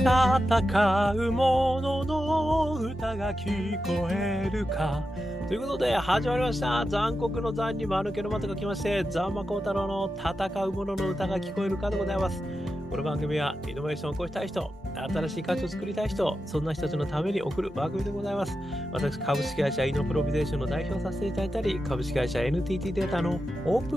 戦うものの歌が聞こえるか。ということで、始まりました。残酷の残に間抜けの的が来まして、ザンマコウタロウの戦う者の歌が聞こえるかでございます。この番組はイノベーションを起こしたい人、新しい価値を作りたい人、そんな人たちのために送る番組でございます。私、株式会社イノプロビゼーションの代表させていただいたり、株式会社 NTT データのオープ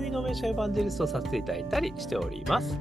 ンイノベーションエヴァンジェリストをさせていただいたりしております。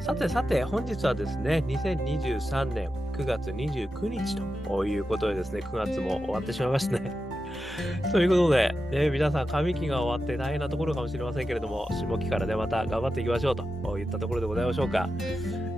さてさて、本日はですね、2023年9月29日ということでですね、9月も終わってしまいましたね。ということで、ね、皆さん、上期が終わって大変なところかもしれませんけれども、下期からでまた頑張っていきましょうといったところでございましょうか。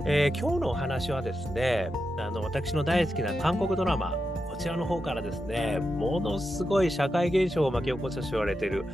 えー、今日のお話はですね、あの私の大好きな韓国ドラマ、こちらの方からですね、ものすごい社会現象を巻き起こしたと言われている、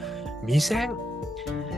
未戦。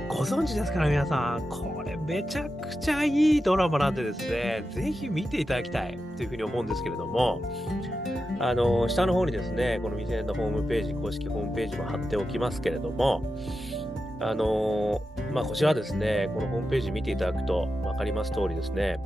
ご存知ですから、皆さん。これ、めちゃくちゃいいドラマなんでですね、ぜひ見ていただきたいというふうに思うんですけれども、あの、下の方にですね、この未成のホームページ、公式ホームページも貼っておきますけれども、あのまあ、こちらですね、このホームページ見ていただくと分かります通りですね、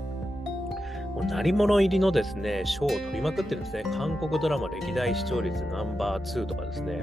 もう鳴り物入りのですね、賞を取りまくってるんですね、韓国ドラマ歴代視聴率ナンバー2とかですね、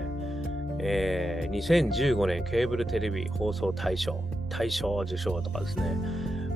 えー、2015年ケーブルテレビ放送大賞、大賞受賞とかですね、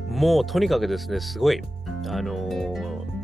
もうとにかくですね、すごい、あのー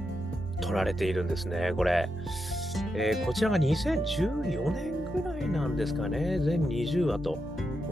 取られているんですね、これ。えー、こちらが2014年ぐらいなんですかね、全20話と。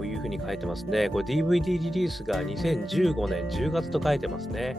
いうふうに書いてますね。これ DVD リリースが2015年10月と書いてますね。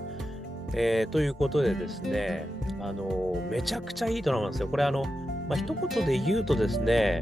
えー、ということでですね、あのー、めちゃくちゃいいドラマなんですよ。これあの、まあ、一言で言うとですね、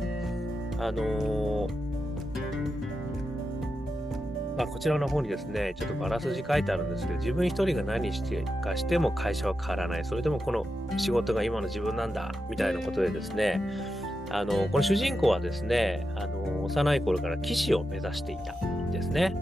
あのーあ、こちらの方にですね、ちょっとバラす字書いてあるんですけど、自分一人が何してかしても会社は変わらない。それでもこの仕事が今の自分なんだ、みたいなことでですね、あの、この主人公はですね、あの、幼い頃から騎士を目指していたんですね。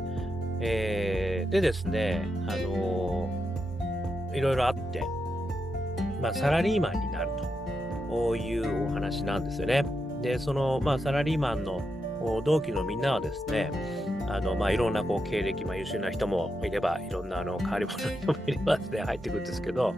えー、でですね、あの、いろいろあって、まあ、サラリーマンになるというお話なんですよね。で、その、まあ、サラリーマンの同期のみんなはですね、あのまあ、いろんなこう経歴、まあ、優秀な人もいれば、いろんなあの変わり者の人もいればですね、入ってくるんですけど、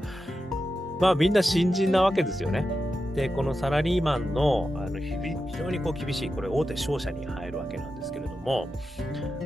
まあみんな新人なわけですよね。で、このサラリーマンのあの非常にこう厳しい、これ大手商社に入るわけなんですけれども、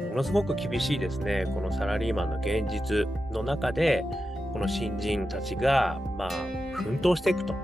ものすごく厳しいですね、このサラリーマンの現実の中で、この新人たちが、まあ、奮闘していくと。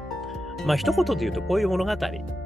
まあ、一言で言うとこういう物語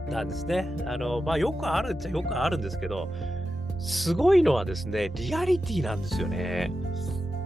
なんですね。あの、まあ、よくあるっちゃよくあるんですけど、すごいのはですね、リアリティなんですよね。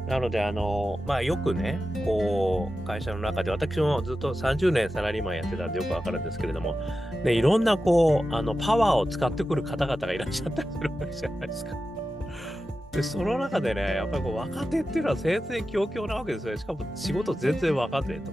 なので、あの、まあ、よくね、こう、会社の中で、私もずっと30年サラリーマンやってたんでよくわかるんですけれども、ね、いろんな、こう、あの、パワーを使ってくる方々がいらっしゃったりするわけじゃないですか。で、その中でね、やっぱりこう若手っていうのは全然強強なわけですよね。しかも仕事全然分かんねえと。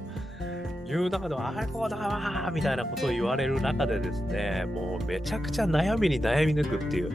いう中では、あれこうだわみたいなことを言われる中でですね、もうめちゃくちゃ悩みに悩み抜くっていう、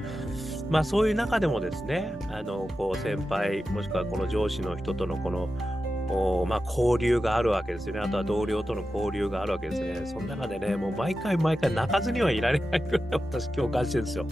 まあそういう中でもですね、あの、こう先輩、もしくはこの上司の人とのこの、おまあ、交流があるわけですよね。あとは同僚との交流があるわけですね。その中でね、もう毎回毎回泣かずにはいられないくらい私共感してるんですよ。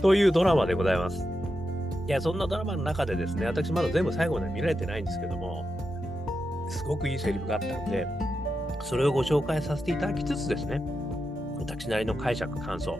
というドラマでございます。いや、そんなドラマの中でですね、私まだ全部最後まで見られてないんですけども、すごくいいセリフがあったんで、それをご紹介させていただきつつですね、私なりの解釈、感想、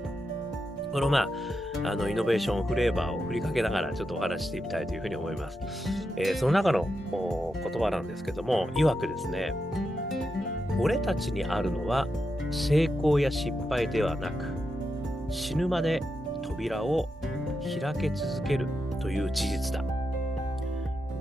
このまあ、あの、イノベーションフレーバーを振りかけながらちょっとお話してみたいというふうに思います。えー、その中の言葉なんですけども、いわくですね、俺たちにあるのは成功や失敗ではなく、死ぬまで扉を開け続けるという事実だ。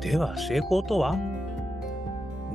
では成功とは？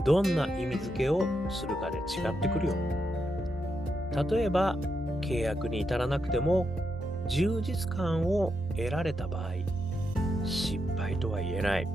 どんな意味付けをするかで違ってくるよ。例えば、契約に至らなくても、充実感を得られた場合、失敗とは言えない。っ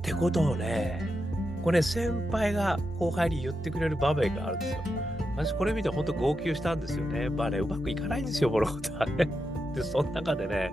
てことをね、これ先輩が後輩に言ってくれる場面があるんですよ。私これ見て本当号泣したんですよね。まあね、うまくいかないんですよ、物事はね。で、その中でね、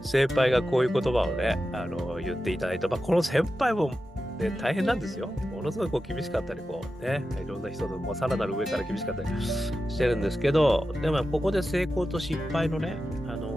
先輩がこういう言葉をね、あの言っていただいた。まあ、この先輩もで大変なんですよ。ものすごいこう厳しかったり、こうね、いろんな人ともさらなる上から厳しかったりしてるんですけど、でもここで成功と失敗のね、あの、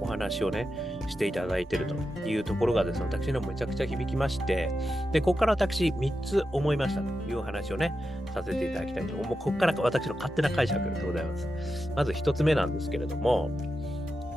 お話をね、していただいているというところがですね、私のめちゃくちゃ響きまして、で、ここから私3つ思いましたというお話をね、させていただきたいと思う。ここから私の勝手な解釈でございます。まず1つ目なんですけれども、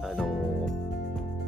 あの、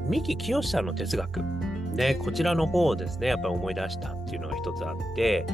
三木清さんの哲学。ね、こちらの方をですね、やっぱり思い出したっていうのが一つあって、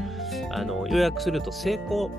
あの要約すると成功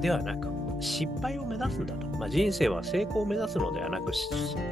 ではなく、失敗を目指すんだと。まあ、人生は成功を目指すのではなく、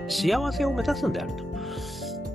幸せを目指すんであると。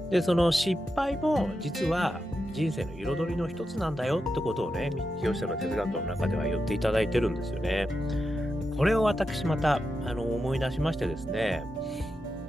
で、その失敗も実は人生の彩りの一つなんだよってことをね、三木清の哲学の中では言っていただいてるんですよね。これを私またあの思い出しましてですね、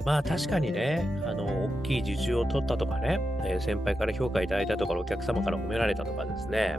まあ確かにね、あの、大きい受注を取ったとかね、えー、先輩から評価いただいたとか、お客様から褒められたとかですね、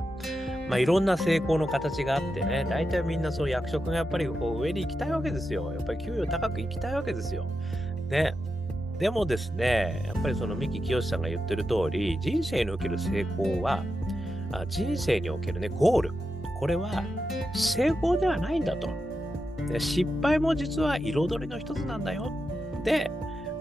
まあいろんな成功の形があってね、大体みんなその役職がやっぱりこう上に行きたいわけですよ。やっぱり給与高く行きたいわけですよ。ね。でもですね、やっぱりその三木清さんが言ってる通り、人生における成功は、あ人生におけるね、ゴール。これは成功ではないんだと。失敗も実は彩りの一つなんだよで、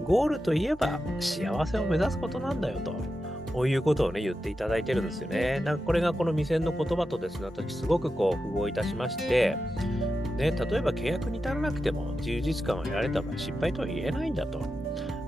ゴールといえば幸せを目指すことなんだよと。こういうことをね、言っていただいてるんですよね。なんかこれがこの未線の言葉とですね、私すごくこう、符合いたしまして、ね、例えば契約に至らなくても充実感を得られた場合、失敗とは言えないんだと。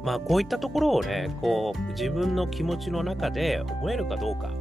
まあ、こういったところをね、こう、自分の気持ちの中で思えるかどうか。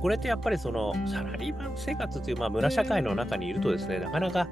これってやっぱりそのサラリーマン生活という、まあ、村社会の中にいるとですね、なかなか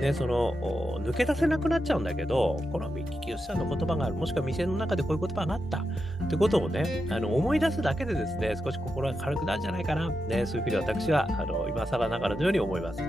ね、その抜け出せなくなっちゃうんだけど、このミッキーさんの言葉がある、もしくは店の中でこういう言葉があったってことをね、あの思い出すだけでですね、少し心が軽くなるんじゃないかな、ね、そういうふうに私はあの今更ながらのように思います。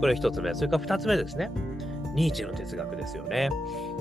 これ一つ目。それから二つ目ですね。ニーチェの哲学ですよね。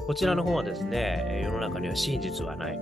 こちらの方はですね、世の中には真実はない。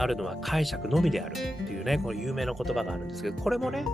あるのは解釈のみであるっていうね、これ有名な言葉があるんですけど、これもね、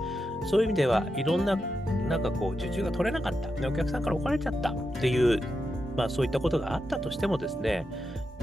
そういう意味ではいろんな、なんかこう、受注が取れなかった、お客さんから怒られちゃったっていう、まあそういったことがあったとしてもですね、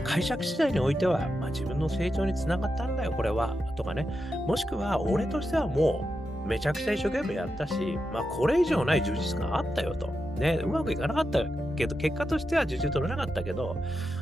解釈次第においては、まあ、自分の成長につながったんだよ、これは、とかね、もしくは俺としてはもう、めちゃくちゃ一生懸命やったし、まあ、これ以上ない充実感あったよと。ね、うまくいかなかったけど、結果としては受注取れなかったけど、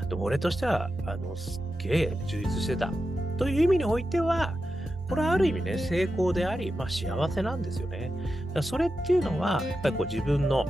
でも俺としては、あの、すっげえ充実してた。という意味においては、これはある意味ね、成功であり、まあ、幸せなんですよね。だそれっていうのは、やっぱりこう自分の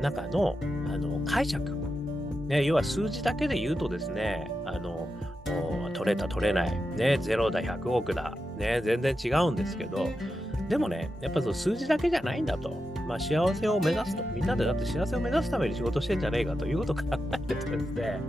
中のあの解釈、ね、要は数字だけで言うとですね、あの取れた、取れない、ね、0だ、100億だ、ね、全然違うんですけど、でもね、やっぱその数字だけじゃないんだと。まあ、幸せを目指すと。みんなでだって幸せを目指すために仕事してんじゃねえかということを考えてとですね、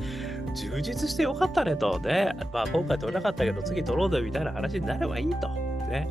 充実してよかったねと。ね、まあ、今回取れなかったけど次取ろうぜみたいな話になればいいと。ね。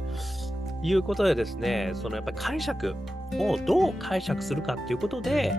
いうことでですね、そのやっぱり解釈をどう解釈するかっていうことで、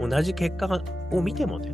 同じ結果を見てもね、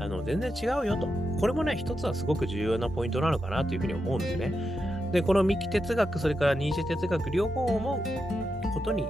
あの全然違うよと。これもね、一つはすごく重要なポイントなのかなというふうに思うんですね。で、この三木哲学、それからニーチェ哲学、両方思うことに、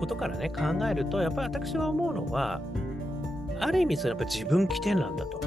ことからね、考えると、やっぱり私が思うのは、ある意味、それやっぱ自分起点なんだと。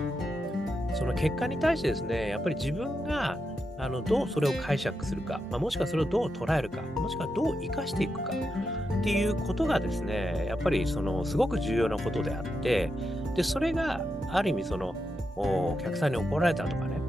その結果に対してですね、やっぱり自分があのどうそれを解釈するか、まあ、もしくはそれをどう捉えるか、もしくはどう生かしていくかっていうことがですね、やっぱりそのすごく重要なことであって、でそれがある意味そのお客さんに怒られたとかね、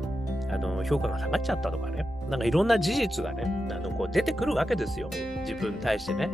あの評価が下がっちゃったとかね、なんかいろんな事実がね、あのこう出てくるわけですよ、自分に対してね。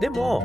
でも、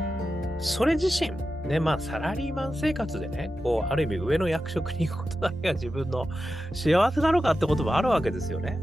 それ自身、ね、まあ、サラリーマン生活でね、こう、ある意味上の役職に行くことだけが 自分の幸せなのかってこともあるわけですよね。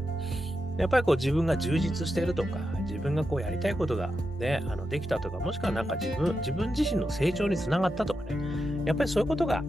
やっぱりこう自分が充実してるとか、自分がこうやりたいことがね、あのできたとか、もしくはなんか自分、自分自身の成長につながったとかね、やっぱりそういうことが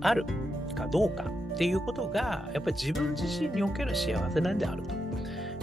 あるかどうかっていうことが、やっぱり自分自身における幸せなんであると。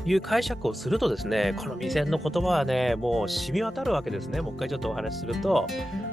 いう解釈をするとですね、この未然の言葉はね、もう染み渡るわけですね。もう一回ちょっとお話しすると、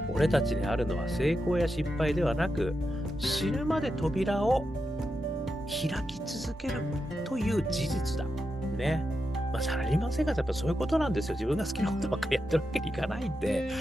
俺たちにあるのは成功や失敗ではなく、死ぬまで扉を開き続けるという事実だ。ね。まあ、サラリーマン生活はやっぱそういうことなんですよ。自分が好きなことばっかりやってるわけにいかないんで、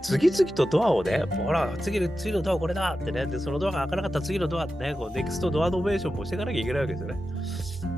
次々とドアをね、ほら、次次のドアこれだってね、で、そのドアが開かなかったら次のドアってね、こうネクストドアノベーションもしていかなきゃいけないわけですよね。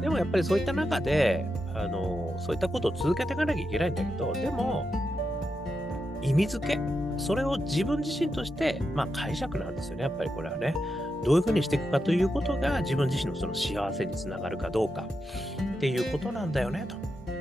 でもやっぱりそういった中で、あの、そういったことを続けていかなきゃいけないんだけど、でも、意味付け、それを自分自身として、まあ解釈なんですよね、やっぱりこれはね。どういうふうにしていくかということが自分自身のその幸せにつながるかどうかっていうことなんだよねと。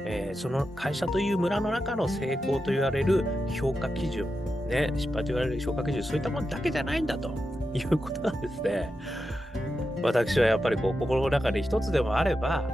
えー、その会社という村の中の成功と言われる評価基準、ね、失敗と言われる評価基準、そういったものだけじゃないんだと いうことなんですね。私はやっぱりこう心の中で一つでもあれば、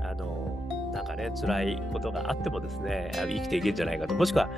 あの、なんかね、辛いことがあってもですね、生きていけるんじゃないかと。もしくは、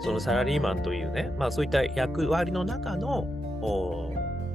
そのサラリーマンというね、まあそういった役割の中の、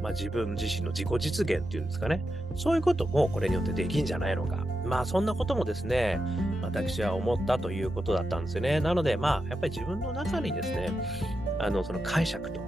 まあ、自分自身の自己実現っていうんですかね、そういうこともこれによってできんじゃないのか。まあそんなこともですね、私は思ったということだったんですよね。なので、まあやっぱり自分の中にですね、あのその解釈と、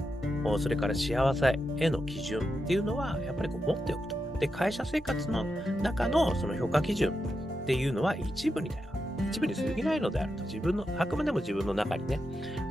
それから幸せへの基準っていうのはやっぱりこう持っておくと。で、会社生活の中のその評価基準っていうのは一部にだよ。一部に過ぎないのであると。自分の、あくまでも自分の中にね、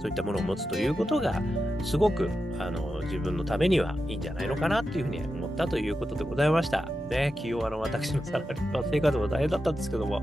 そういったものを持つということが、すごくあの自分のためにはいいんじゃないのかなっていうふうに思ったということでございました。ね、企業あの私のサラリーマン生活も大変だったんですけども、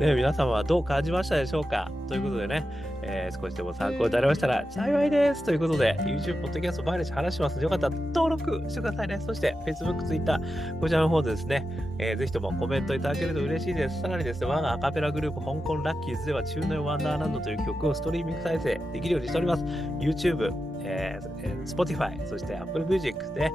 ね、皆様はどう感じましたでしょうかということでね、えー、少しでも参考になりましたら幸いです。ということで、YouTube、Podcast 毎日話しますので、よかったら登録してくださいね。そして、Facebook、Twitter、こちらの方でですね、えー、ぜひともコメントいただけると嬉しいです。さらにですね、我がアカペラグループ、香港ラッキーズでは、中年ワンダーランドという曲をストリーミング再生できるようにしております。YouTube、えー、Spotify、そして Apple Music で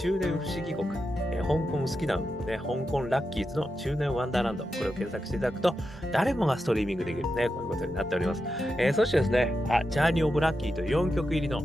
中年不思議国、えー、香港好きな、ね、香港ラッキーズの中年ワンダーランド、これを検索していただくと、誰もがストリーミングできるね、こういうことになっております。えー、そしてですね、あ、ジャーニー・オブ・ラッキーという4曲入りの、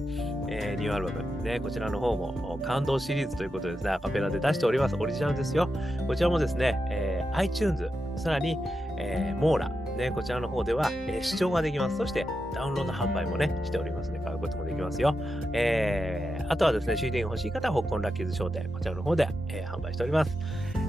えー、ニューアルバム、ね、こちらの方も感動シリーズということでですね、アカペラで出しております。オリジナルですよ。こちらもですね、えー、iTunes、さらに、えー、モーラ、ね、こちらの方では、えー、視聴ができます。そしてダウンロード販売もね、しておりますので、買うこともできますよ。えー、あとはですね、CD が欲しい方は、香港ラッキーズ商店、こちらの方で、えー、販売しております。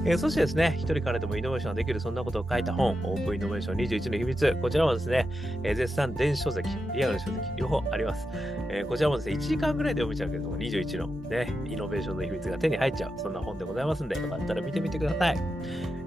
えー、そしてですね、一人からでもイノベーションができる、そんなことを書いた本、オープンイノベーション21の秘密、こちらもですね、えー、絶賛電子書籍、リアル書籍、両方あります。えー、こちらもですね、1時間ぐらいで読めちゃうけども、21のね、イノベーションの秘密が手に入っちゃう、そんな本でございますんで、よかったら見てみてください。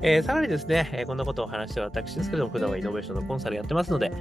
え、さらにですね、え、こんなことを話してる私ですけども、普段はイノベーションのコンサルやってますので、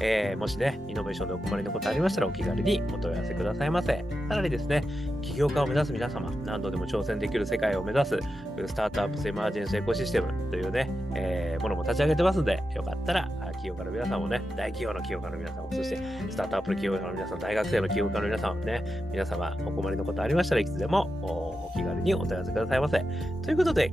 え、もしね、イノベーションでお困りのことありましたら、お気軽にお問い合わせくださいませ。さらにですね、起業家を目指す皆様、何度でも挑戦できる世界を目指す、スタートアップスエマージェンスエコシステムというね、えー、ものも立ち上げてますので、よかったら、企業家の皆さんもね、大企業の企業家の皆さんも、そしてスタートアップの企業家の皆さん、大学生の企業家の皆さんもね、皆様お困りのことありましたらいつでもお気軽にお問い合わせくださいませ。ということで、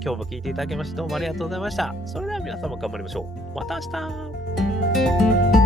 今日も聞いていただきましてどうもありがとうございました。それでは皆様頑張りましょう。また明日